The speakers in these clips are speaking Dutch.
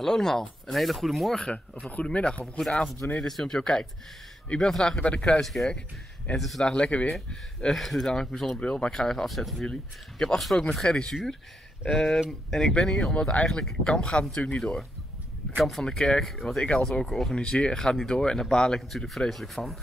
Hallo allemaal, een hele goede morgen, of een goede middag, of een goede avond wanneer dit filmpje ook kijkt. Ik ben vandaag weer bij de Kruiskerk en het is vandaag lekker weer, uh, dus daarom heb ik mijn zonnebril, maar ik ga even afzetten voor jullie. Ik heb afgesproken met Gerry Zuur um, en ik ben hier omdat eigenlijk kamp gaat natuurlijk niet door. De kamp van de kerk, wat ik altijd ook organiseer, gaat niet door en daar baal ik natuurlijk vreselijk van.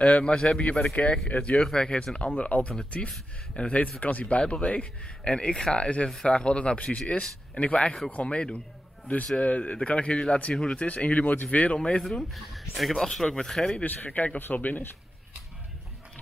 Uh, maar ze hebben hier bij de kerk, het jeugdwerk heeft een ander alternatief. En dat heet de vakantie Bijbelweek. En ik ga eens even vragen wat het nou precies is. En ik wil eigenlijk ook gewoon meedoen. Dus uh, dan kan ik jullie laten zien hoe dat is en jullie motiveren om mee te doen. En ik heb afgesproken met Gerry, dus ik ga kijken of ze al binnen is.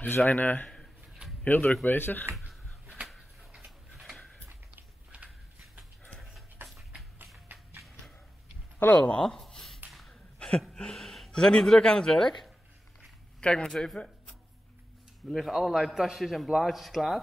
Ze zijn uh, heel druk bezig. Hallo allemaal. Ze zijn hier druk aan het werk. Kijk maar eens even. Er liggen allerlei tasjes en blaadjes klaar.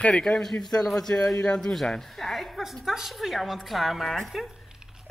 Gerry, kan je misschien vertellen wat je, jullie aan het doen zijn? Ja, ik was een tasje voor jou aan het klaarmaken.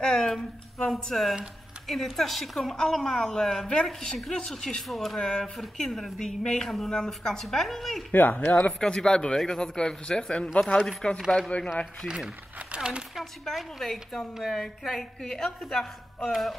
Um, want uh, in het tasje komen allemaal uh, werkjes en knutseltjes voor, uh, voor de kinderen die mee gaan doen aan de vakantie Bijbelweek. Ja, ja, de vakantie Bijbelweek, dat had ik al even gezegd. En wat houdt die vakantie Bijbelweek nou eigenlijk precies in? Nou, in de vakantie Bijbelweek dan krijg, kun je elke dag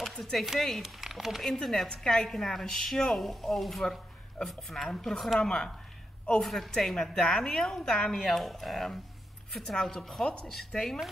op de tv of op internet kijken naar een show over, of, of naar een programma over het thema Daniel. Daniel um, vertrouwt op God is het thema.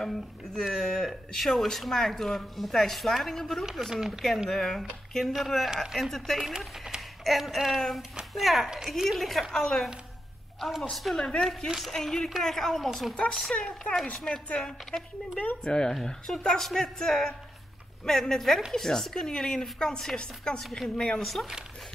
Um, de show is gemaakt door Matthijs Vlaardingenbroek, dat is een bekende kinderentertainer. En um, nou ja, hier liggen alle, allemaal spullen en werkjes. En jullie krijgen allemaal zo'n tas uh, thuis met. Uh, heb je hem in beeld? Ja, ja, ja. Zo'n tas met. Uh, met, met werkjes, ja. dus daar kunnen jullie in de vakantie, als de vakantie begint, mee aan de slag.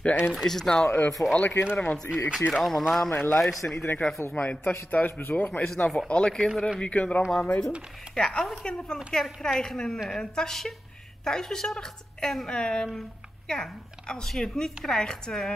Ja, en is het nou uh, voor alle kinderen? Want ik zie hier allemaal namen en lijsten en iedereen krijgt volgens mij een tasje thuis bezorgd. Maar is het nou voor alle kinderen? Wie kunnen er allemaal aan meedoen? Ja, alle kinderen van de kerk krijgen een, een tasje thuis bezorgd. En um, ja, als je het niet krijgt uh,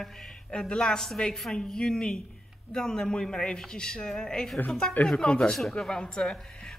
de laatste week van juni, dan uh, moet je maar eventjes even contact even met me opzoeken. Want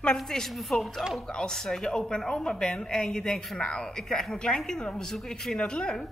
maar het is bijvoorbeeld ook als uh, je opa en oma bent en je denkt van nou, ik krijg mijn kleinkinderen op bezoek, ik vind dat leuk.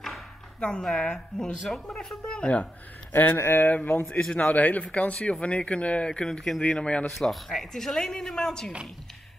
Dan uh, moeten ze ook maar even bellen. Ja. En, uh, want is het nou de hele vakantie of wanneer kunnen, kunnen de kinderen hier nou mee aan de slag? Nee, het is alleen in de maand juli.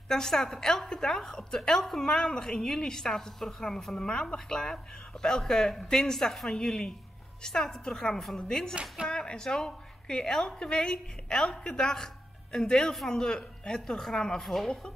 Dan staat er elke dag, op de, elke maandag in juli staat het programma van de maandag klaar. Op elke dinsdag van juli staat het programma van de dinsdag klaar. En zo kun je elke week, elke dag een deel van de, het programma volgen.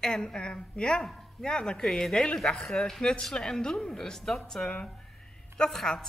En uh, ja, ja, dan kun je de hele dag uh, knutselen en doen. Dus dat, uh, dat gaat.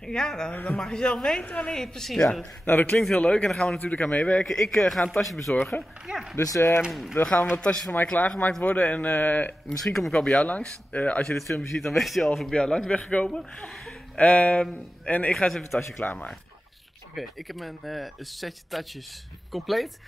ja, dan, dan, mag je zelf weten wanneer je het precies ja. doet. Nou, dat klinkt heel leuk en daar gaan we natuurlijk aan meewerken. Ik ga een tasje bezorgen. Ja. Dus ehm, dan gaan wat tasjes van mij klaargemaakt worden. En misschien kom ik wel bij jou langs. als je dit filmpje ziet, dan weet je al of ik bij jou langs ben gekomen. Ehm, en ik ga eens even een tasje klaarmaken. Okay, ik heb mijn uh, setje touches compleet.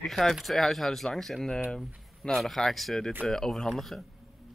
Ik ga even twee huishoudens langs en uh, nou, dan ga ik ze dit uh, overhandigen.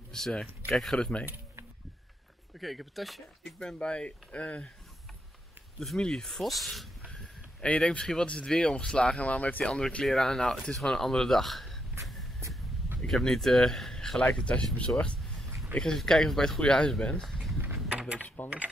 Dus kijk gerust mee. Oké, ik heb een tasje. Ik ben bij de familie Vos. En je denkt misschien, wat is het weer omgeslagen en waarom heeft hij andere kleren aan? Nou, het is gewoon een andere dag. Ik heb niet gelijk de tasjes bezorgd. Ik ga eens even kijken of ik bij het goede huis ben. Een beetje spannend.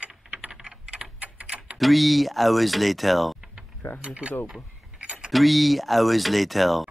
Three hours later. Ik krijg het niet goed open. Three hours later.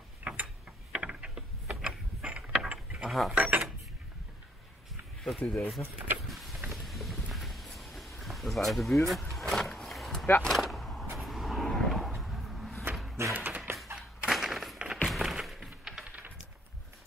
Aha. Dat is deze. Dat waren de buren. Ja. ja.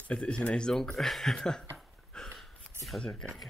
Het is ineens donker. Ik ga eens even kijken.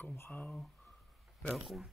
Kom gauw. Welkom.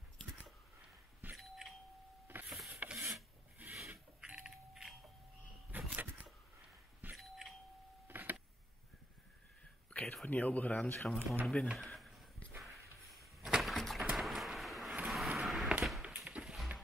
Oké, okay, het wordt niet open gedaan, dus gaan we gewoon naar binnen.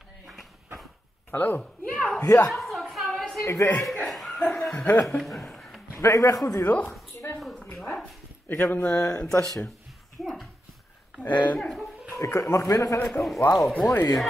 Nee. Hallo? Ja, Ja. ik dacht ook, gaan we eens even Ik denk- kijken. Ik ben, ik ben goed hier, toch? Je bent goed hier hoor. Ik heb een, eh, een tasje. Ja. En ik, mag ik binnen verder komen? Wauw, wat mooi.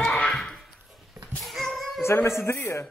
We zijn er met z'n drieën.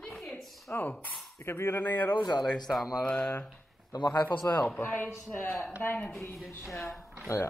Drie kids. Oh, ik heb hier René en Rosa alleen staan, maar eh, dan mag hij vast wel helpen. Hij is eh, bijna drie, dus eh, Oh ja.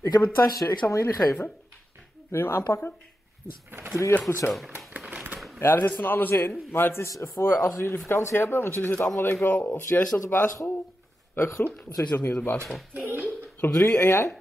Ik heb een tasje, ik zal hem jullie geven. Wil je hem aanpakken? Dus drieën, goed zo. Ja, er zit van alles in. Maar het is voor als jullie vakantie hebben. Want jullie zitten allemaal denk ik wel... Of jij zit op de basisschool? Welke groep? Of zit je nog niet op de basisschool? Drie. Groep 3 en jij?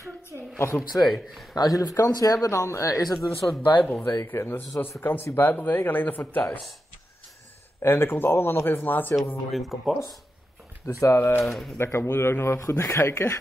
Groep twee. Oh, groep 2. Nou, als jullie vakantie hebben, dan eh, is het een soort bijbelweek. En dat is een soort vakantie-bijbelweek, alleen dan voor thuis. En er komt allemaal nog informatie over voor in het kompas. Dus daar, eh, daar kan moeder ook nog even goed naar kijken.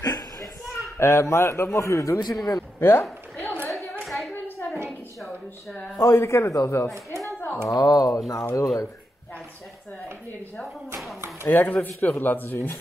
Eh, maar dat mogen jullie doen als jullie willen. Ja? Heel leuk. Ja, wij kijken wel eens naar de Henkie Show. Dus eh Oh, jullie kennen het al zelf. wij kennen het al. Oh, nou, heel leuk. Ja, het is echt... eh, ik leer er zelf allemaal van. En jij kan even je speelgoed laten zien.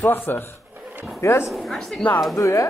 Prachtig. Yes? Hartstikke Nou, doe je hè?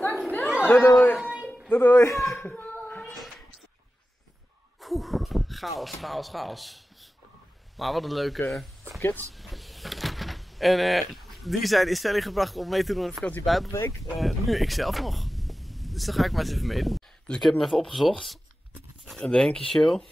Dankjewel. Doei doei. Doei doei. Oeh, chaos, chaos, chaos. Maar wat een leuke kids. En eh, die zijn in stelling gebracht om mee te doen aan de vakantie Bijbelweek. Eh, nu ik zelf nog. Dus dan ga ik maar eens even meedoen. Dus ik heb hem even opgezocht. De Henkie Show.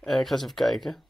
Eh, ik ga eens even kijken.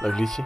Leuk liedje.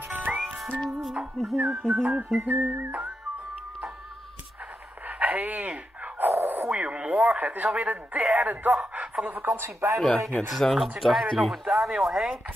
Hey, goedemorgen. Het is alweer de derde dag van de vakantie Bijbelweek. Ja, ja, het is nou vakantie dag Bijbelweek over Daniel Henk.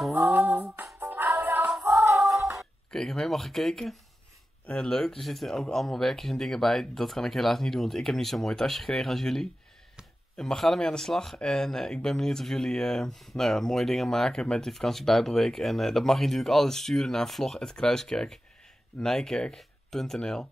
Vol. Oké, ik heb helemaal gekeken. Eh, leuk, er zitten ook allemaal werkjes en dingen bij. Dat kan ik helaas niet doen, want ik heb niet zo'n mooi tasje gekregen als jullie. Eh, Maar ga ermee aan de slag. En eh, ik ben benieuwd of jullie nou ja, mooie dingen maken met de vakantie Bijbelweek. En dat mag je natuurlijk altijd sturen naar vlog.kruiskerk.nijkerk.nl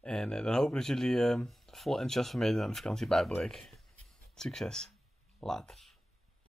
En dan hoop ik dat jullie vol enthousiasme meedoen aan de vakantie Bijbelweek. Succes. Later.